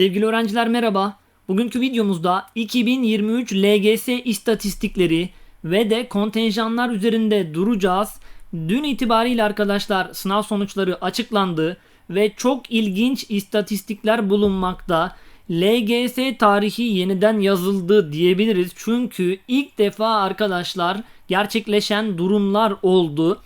Sevgili öğrenciler merhaba. Bugünkü videomuzda 2023 LGS istatistikleri ve de kontenjanlar üzerinde duracağız. Dün itibariyle arkadaşlar sınav sonuçları açıklandı ve çok ilginç istatistikler bulunmakta. LGS tarihi yeniden yazıldı diyebiliriz. Çünkü ilk defa arkadaşlar gerçekleşen durumlar oldu.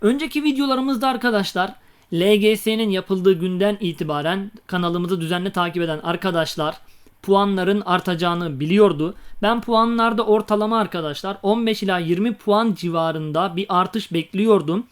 Önceki videolarımızda arkadaşlar LGS'nin yapıldığı günden itibaren kanalımızı düzenli takip eden arkadaşlar puanların artacağını biliyordu. Ben puanlarda ortalama arkadaşlar 15 ila 20 puan civarında bir artış bekliyordum.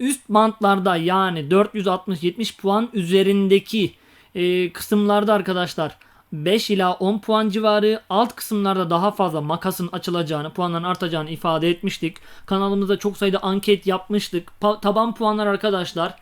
Üst bantlarda yani 460-70 puan üzerindeki e, kısımlarda arkadaşlar 5 ila 10 puan civarı alt kısımlarda daha fazla makasın açılacağını, puanların artacağını ifade etmiştik. Kanalımızda çok sayıda anket yapmıştık. Pa- taban puanlar arkadaşlar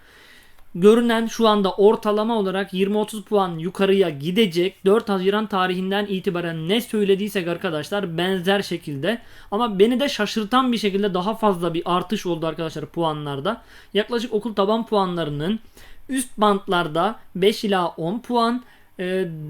görünen şu anda ortalama olarak 20-30 puan yukarıya gidecek. 4 Haziran tarihinden itibaren ne söylediysek arkadaşlar benzer şekilde. Ama beni de şaşırtan bir şekilde daha fazla bir artış oldu arkadaşlar puanlarda. Yaklaşık okul taban puanlarının üst bantlarda 5 ila 10 puan, e,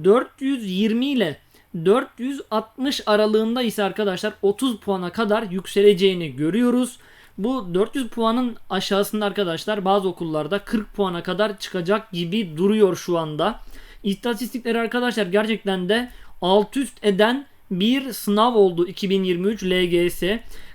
420 ile 460 aralığında ise arkadaşlar 30 puana kadar yükseleceğini görüyoruz. Bu 400 puanın aşağısında arkadaşlar bazı okullarda 40 puana kadar çıkacak gibi duruyor şu anda. İstatistikleri arkadaşlar gerçekten de alt üst eden bir sınav oldu 2023 LGS.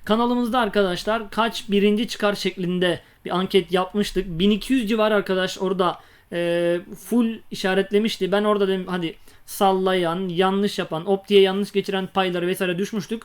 Kanalımızda arkadaşlar kaç birinci çıkar şeklinde bir anket yapmıştık. 1200 civarı arkadaş orada e, full işaretlemişti. Ben orada dedim hadi sallayan, yanlış yapan, optiye yanlış geçiren payları vesaire düşmüştük.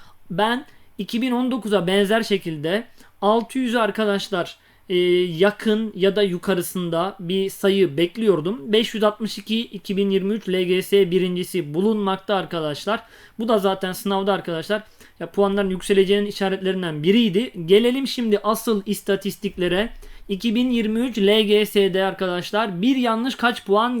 Ben 2019'a benzer şekilde 600 arkadaşlar e, yakın ya da yukarısında bir sayı bekliyordum. 562 2023 LGS birincisi bulunmakta arkadaşlar. Bu da zaten sınavda arkadaşlar ya puanların yükseleceğinin işaretlerinden biriydi. Gelelim şimdi asıl istatistiklere. 2023 LGS'de arkadaşlar bir yanlış kaç puan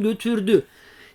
götürdü?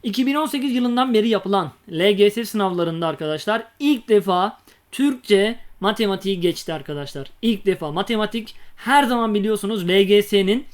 2018 yılından beri yapılan LGS sınavlarında arkadaşlar ilk defa Türkçe matematiği geçti arkadaşlar. İlk defa matematik her zaman biliyorsunuz LGS'nin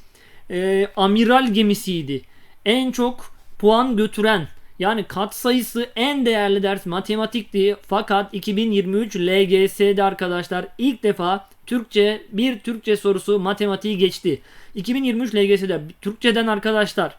e, amiral gemisiydi. En çok puan götüren yani kat sayısı en değerli ders matematikti. Fakat 2023 LGS'de arkadaşlar ilk defa Türkçe bir Türkçe sorusu matematiği geçti. 2023 LGS'de Türkçeden arkadaşlar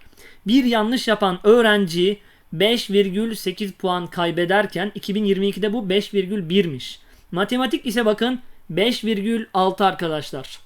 bir yanlış yapan öğrenci 5,8 puan kaybederken 2022'de bu 5,1'miş. Matematik ise bakın 5,6 arkadaşlar.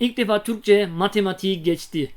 İlk defa Türkçe matematiği geçti.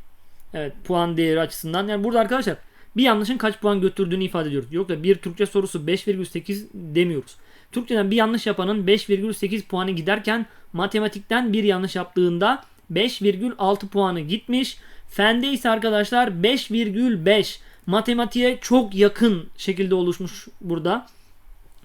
Evet puan değeri açısından. Yani burada arkadaşlar bir yanlışın kaç puan götürdüğünü ifade ediyoruz. Yok da bir Türkçe sorusu 5,8 demiyoruz. Türkçeden bir yanlış yapanın 5,8 puanı giderken matematikten bir yanlış yaptığında 5,6 puanı gitmiş. Fende ise arkadaşlar 5,5 matematiğe çok yakın şekilde oluşmuş burada.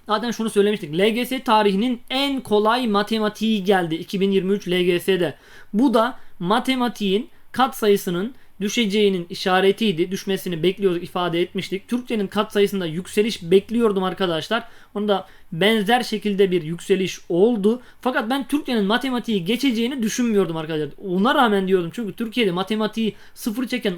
Zaten şunu söylemiştik. LGS tarihinin en kolay matematiği geldi 2023 LGS'de. Bu da matematiğin kat sayısının düşeceğinin işaretiydi. Düşmesini bekliyorduk ifade etmiştik. Türkçenin kat sayısında yükseliş bekliyordum arkadaşlar. Onda benzer şekilde bir yükseliş oldu. Fakat ben Türkçenin matematiği geçeceğini düşünmüyordum arkadaşlar. Ona rağmen diyordum çünkü Türkiye'de matematiği sıfır çeken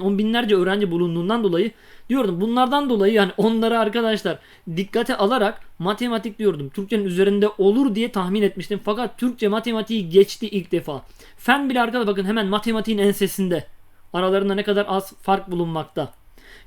on binlerce öğrenci bulunduğundan dolayı diyordum. Bunlardan dolayı yani onları arkadaşlar dikkate alarak matematik diyordum. Türkçenin üzerinde olur diye tahmin etmiştim. Fakat Türkçe matematiği geçti ilk defa. Fen bile arkadaşlar bakın hemen matematiğin ensesinde. Aralarında ne kadar az fark bulunmakta.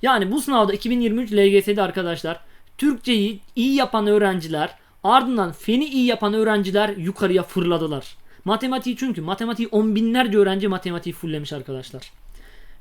Yani bu sınavda 2023 LGS'de arkadaşlar Türkçeyi iyi yapan öğrenciler ardından feni iyi yapan öğrenciler yukarıya fırladılar. Matematiği çünkü matematiği on binlerce öğrenci matematiği fulllemiş arkadaşlar.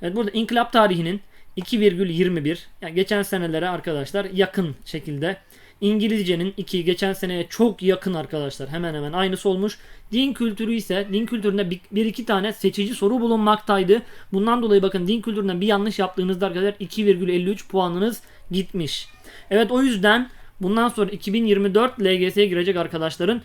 Evet burada inkılap tarihinin 2,21 yani geçen senelere arkadaşlar yakın şekilde İngilizcenin 2 geçen seneye çok yakın arkadaşlar. Hemen hemen aynısı olmuş. Din kültürü ise din kültüründe bir, bir iki tane seçici soru bulunmaktaydı. Bundan dolayı bakın din kültüründen bir yanlış yaptığınızda arkadaşlar 2,53 puanınız gitmiş. Evet o yüzden bundan sonra 2024 LGS'ye girecek arkadaşların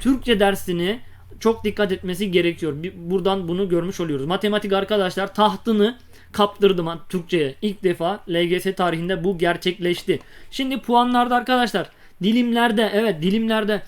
Türkçe dersini çok dikkat etmesi gerekiyor. Buradan bunu görmüş oluyoruz. Matematik arkadaşlar tahtını kaptırdım Türkçe'ye. İlk defa LGS tarihinde bu gerçekleşti. Şimdi puanlarda arkadaşlar dilimlerde evet dilimlerde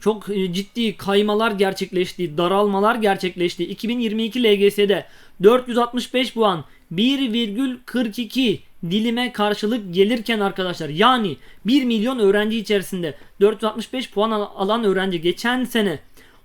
çok e, ciddi kaymalar gerçekleşti, daralmalar gerçekleşti. 2022 LGS'de 465 puan 1,42 dilime karşılık gelirken arkadaşlar yani 1 milyon öğrenci içerisinde 465 puan al- alan öğrenci geçen sene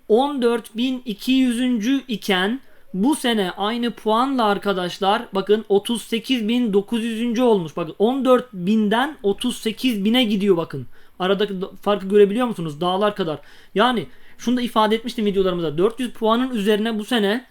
14.200. iken bu sene aynı puanla arkadaşlar bakın 38.900. olmuş. Bakın 14.000'den 38.000'e gidiyor bakın. Aradaki da- farkı görebiliyor musunuz? Dağlar kadar. Yani şunu da ifade etmiştim videolarımızda. 400 puanın üzerine bu sene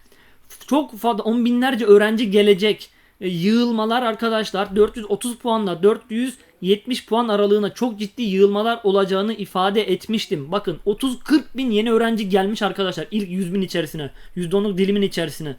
çok fazla on binlerce öğrenci gelecek. E, yığılmalar arkadaşlar 430 puanla 470 puan aralığına çok ciddi yığılmalar olacağını ifade etmiştim. Bakın 30-40 bin yeni öğrenci gelmiş arkadaşlar ilk 100 bin içerisine. %10'luk dilimin içerisine.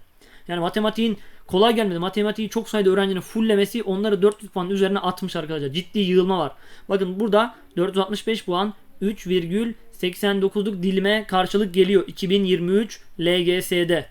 Yani matematiğin kolay gelmedi. Matematiği çok sayıda öğrencinin fulllemesi onları 400 puan üzerine atmış arkadaşlar. Ciddi yığılma var. Bakın burada 465 puan 3,89'luk dilime karşılık geliyor 2023 LGS'de.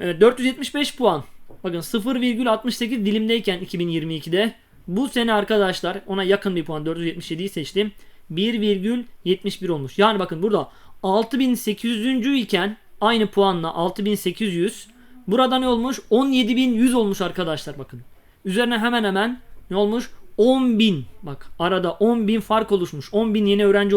Evet 475 puan. Bakın 0,68 dilimdeyken 2022'de bu sene arkadaşlar ona yakın bir puan 477'yi seçtim. 1,71 olmuş. Yani bakın burada 6800. iken aynı puanla 6800 burada ne olmuş? 17100 olmuş arkadaşlar bakın. Üzerine hemen hemen ne olmuş? 10.000 bak arada 10.000 fark oluşmuş. 10.000 yeni öğrenci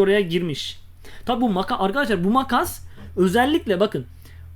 oraya girmiş. Tabi bu maka arkadaşlar bu makas özellikle bakın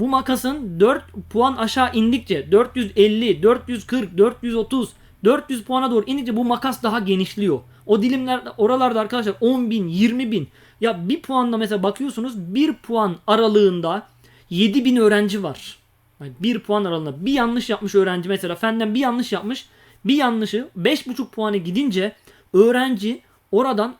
bu makasın 4 puan aşağı indikçe 450, 440, 430, 400 puana doğru indikçe bu makas daha genişliyor. O dilimler oralarda arkadaşlar 10 bin, 20 bin. Ya bir puanla mesela bakıyorsunuz bir puan aralığında 7 bin öğrenci var. Yani bir puan aralığında bir yanlış yapmış öğrenci mesela fenden bir yanlış yapmış. Bir yanlışı 5,5 puanı gidince öğrenci oradan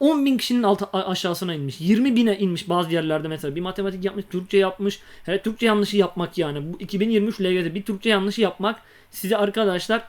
10 bin kişinin altı, aşağısına inmiş. 20 bine inmiş bazı yerlerde mesela. Bir matematik yapmış, Türkçe yapmış. Hele Türkçe yanlışı yapmak yani. Bu 2023 LGS'de bir Türkçe yanlışı yapmak size arkadaşlar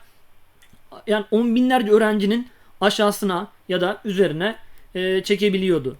yani on binlerce öğrencinin aşağısına ya da üzerine e, çekebiliyordu.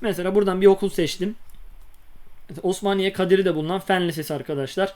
Mesela buradan bir okul seçtim. Osmaniye Kadir'de bulunan Fen Lisesi arkadaşlar.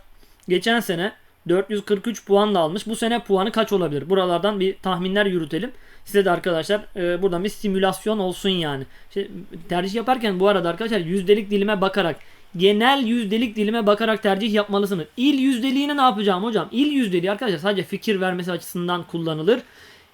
Geçen sene 443 puan da almış. Bu sene puanı kaç olabilir? Buralardan bir tahminler yürütelim. Size de arkadaşlar e, buradan bir simülasyon olsun yani. İşte, tercih yaparken bu arada arkadaşlar yüzdelik dilime bakarak genel yüzdelik dilime bakarak tercih yapmalısınız. İl yüzdeliğini ne yapacağım hocam? İl yüzdeliği arkadaşlar sadece fikir vermesi açısından kullanılır.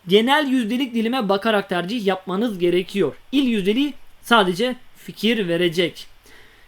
Genel yüzdelik dilime bakarak tercih yapmanız gerekiyor. İl yüzdeliği sadece fikir verecek.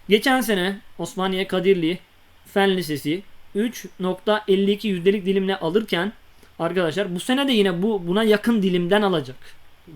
Geçen sene Osmaniye Kadirli Fen Lisesi 3.52 yüzdelik dilimle alırken arkadaşlar bu sene de yine bu buna yakın dilimden alacak.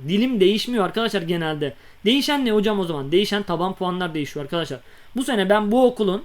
Dilim değişmiyor arkadaşlar genelde. Değişen ne hocam o zaman? Değişen taban puanlar değişiyor arkadaşlar. Bu sene ben bu okulun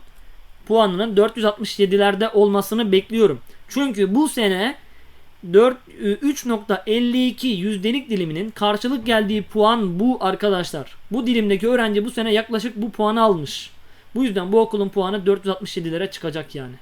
puanının 467'lerde olmasını bekliyorum. Çünkü bu sene 4 3.52 yüzdelik diliminin karşılık geldiği puan bu arkadaşlar. Bu dilimdeki öğrenci bu sene yaklaşık bu puanı almış. Bu yüzden bu okulun puanı 467'lere çıkacak yani.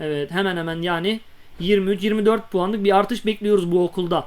Evet hemen hemen yani 23-24 puanlık bir artış bekliyoruz bu okulda.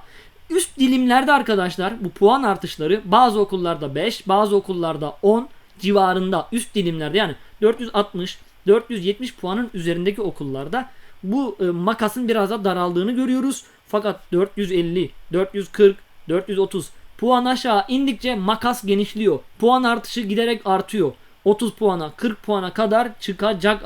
Üst dilimlerde arkadaşlar bu puan artışları bazı okullarda 5 bazı okullarda 10 civarında üst dilimlerde yani 460 470 puanın üzerindeki okullarda bu e, makasın biraz da daraldığını görüyoruz. Fakat 450, 440, 430 puan aşağı indikçe makas genişliyor. Puan artışı giderek artıyor. 30 puana, 40 puana kadar çıkacak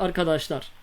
arkadaşlar.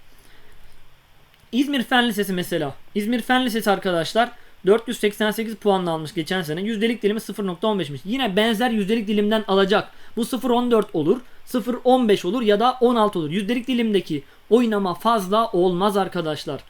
İzmir Fen Lisesi mesela. İzmir Fen Lisesi arkadaşlar 488 puanla almış geçen sene. Yüzdelik dilimi 0.15'miş. Yine benzer yüzdelik dilimden alacak. Bu 0.14 olur, 0.15 olur ya da 16 olur. Yüzdelik dilimdeki oynama fazla olmaz arkadaşlar.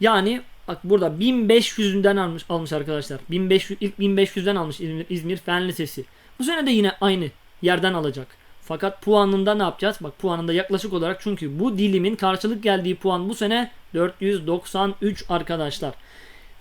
Yani bak burada 1500'ünden almış almış arkadaşlar. 1500 ilk 1500'den almış İzmir, İzmir Fen Lisesi. Bu sene de yine aynı yerden alacak. Fakat puanında ne yapacağız? Bak puanında yaklaşık olarak çünkü bu dilimin karşılık geldiği puan bu sene 493 arkadaşlar.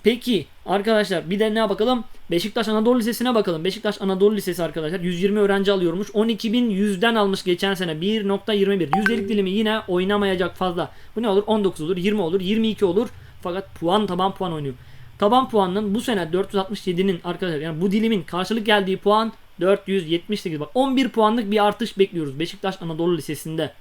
Peki arkadaşlar bir de ne bakalım? Beşiktaş Anadolu Lisesi'ne bakalım. Beşiktaş Anadolu Lisesi arkadaşlar 120 öğrenci alıyormuş. 12.100'den almış geçen sene 1.21. Yüzdelik dilimi yine oynamayacak fazla. Bu ne olur? 19 olur, 20 olur, 22 olur. Fakat puan taban puan oynuyor. Taban puanının bu sene 467'nin arkadaşlar yani bu dilimin karşılık geldiği puan 478 bak 11 puanlık bir artış bekliyoruz Beşiktaş Anadolu Lisesi'nde.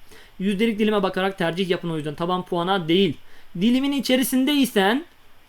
Yüzdelik dilime bakarak tercih yapın o yüzden taban puana değil. Dilimin içerisindeysen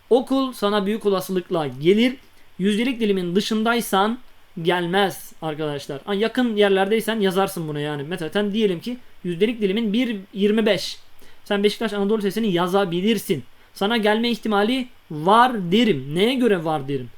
okul sana büyük olasılıkla gelir. Yüzdelik dilimin dışındaysan gelmez arkadaşlar. Yakın yerlerdeysen yazarsın bunu yani. Mesela sen diyelim ki yüzdelik dilimin 1.25. Sen Beşiktaş Anadolu Lisesi'ni yazabilirsin. Sana gelme ihtimali var derim. Neye göre var derim?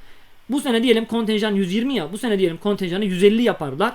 Bu sene diyelim kontenjan 120 ya. Bu sene diyelim kontenjanı 150 yaparlar.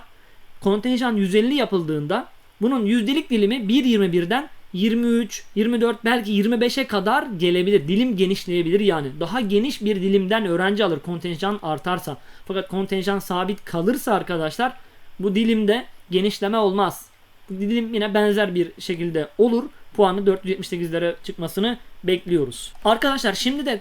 Kontenjan 150 yapıldığında bunun yüzdelik dilimi 1.21'den 23, 24 belki 25'e kadar gelebilir. Dilim genişleyebilir yani. Daha geniş bir dilimden öğrenci alır kontenjan artarsa. Fakat kontenjan sabit kalırsa arkadaşlar bu dilimde genişleme olmaz. Dilim yine benzer bir şekilde olur. Puanı 478'lere çıkmasını bekliyoruz. Arkadaşlar şimdi de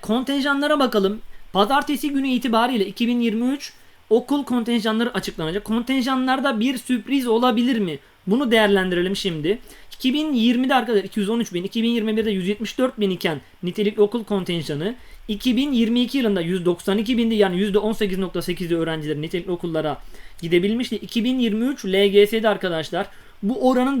kontenjanlara bakalım. Pazartesi günü itibariyle 2023 okul kontenjanları açıklanacak. Kontenjanlarda bir sürpriz olabilir mi? Bunu değerlendirelim şimdi. 2020'de arkadaşlar 213 bin, 2021'de 174 bin iken nitelikli okul kontenjanı 2022 yılında 192 bindi yani %18.8'de öğrenciler nitelikli okullara gidebilmişti. 2023 LGS'de arkadaşlar bu oranın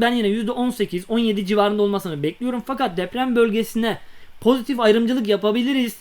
ben yine %18-17 civarında olmasını bekliyorum. Fakat deprem bölgesine pozitif ayrımcılık yapabiliriz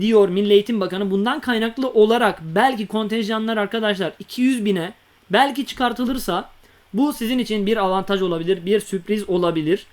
diyor Milli Eğitim Bakanı. Bundan kaynaklı olarak belki kontenjanlar arkadaşlar 200 bine belki çıkartılırsa bu sizin için bir avantaj olabilir, bir sürpriz olabilir.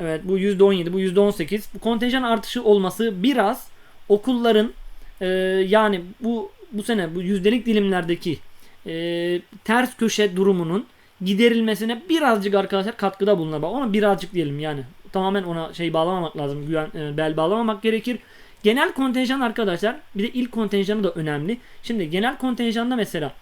Evet bu %17, bu %18. Bu kontenjan artışı olması biraz okulların e, yani bu bu sene bu yüzdelik dilimlerdeki e, ters köşe durumunun giderilmesine birazcık arkadaşlar katkıda bulunur. Ona birazcık diyelim yani. Tamamen ona şey bağlamamak lazım. Güven, e, bel bağlamamak gerekir. Genel kontenjan arkadaşlar bir de ilk kontenjanı da önemli. Şimdi genel kontenjanda mesela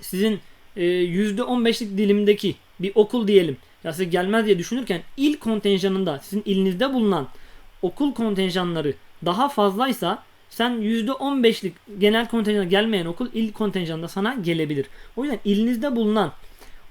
sizin %15'lik dilimdeki bir okul diyelim ya size gelmez diye düşünürken il kontenjanında sizin ilinizde bulunan okul kontenjanları daha fazlaysa sen %15'lik genel kontenjana gelmeyen okul il kontenjanında sana gelebilir. O yüzden ilinizde bulunan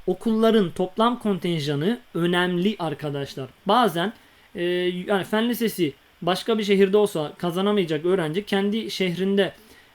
okulların toplam kontenjanı önemli arkadaşlar. Bazen e, yani fen lisesi başka bir şehirde olsa kazanamayacak öğrenci kendi şehrinde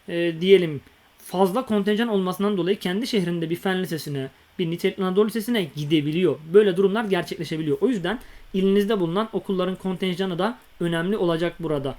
e, diyelim fazla kontenjan olmasından dolayı kendi şehrinde bir fen lisesine, bir nitelikli Anadolu Lisesi'ne gidebiliyor. Böyle durumlar gerçekleşebiliyor. O yüzden ilinizde bulunan okulların kontenjanı da önemli olacak burada.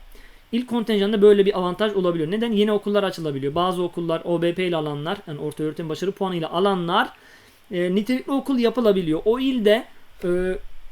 İlk kontenjanda böyle bir avantaj olabiliyor. Neden? Yeni okullar açılabiliyor. Bazı okullar OBP ile alanlar, yani orta öğretim başarı puanı ile alanlar e, nitelikli okul yapılabiliyor. O ilde e,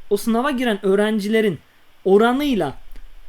o sınava giren öğrencilerin oranıyla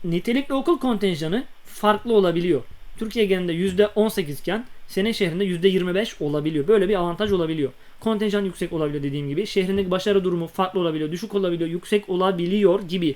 nitelikli okul kontenjanı farklı olabiliyor. Türkiye genelinde %18 iken senin şehrinde %25 olabiliyor. Böyle bir avantaj olabiliyor. Kontenjan yüksek olabiliyor dediğim gibi. Şehrindeki başarı durumu farklı olabiliyor. Düşük olabiliyor. Yüksek olabiliyor gibi.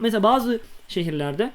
Mesela bazı şehirlerde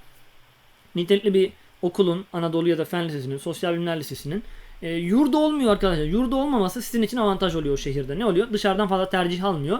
nitelikli bir okulun Anadolu ya da Fen Lisesi'nin, Sosyal Bilimler Lisesi'nin e, yurdu olmuyor arkadaşlar. Yurdu olmaması sizin için avantaj oluyor o şehirde. Ne oluyor? Dışarıdan fazla tercih almıyor.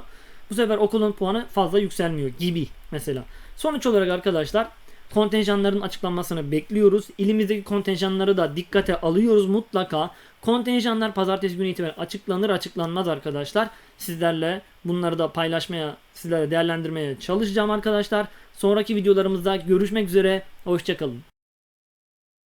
Bu sefer okulun puanı fazla yükselmiyor gibi mesela. Sonuç olarak arkadaşlar kontenjanların açıklanmasını bekliyoruz. İlimizdeki kontenjanları da dikkate alıyoruz mutlaka. Kontenjanlar pazartesi günü itibariyle açıklanır açıklanmaz arkadaşlar. Sizlerle bunları da paylaşmaya, sizlerle değerlendirmeye çalışacağım arkadaşlar. Sonraki videolarımızda görüşmek üzere. Hoşçakalın.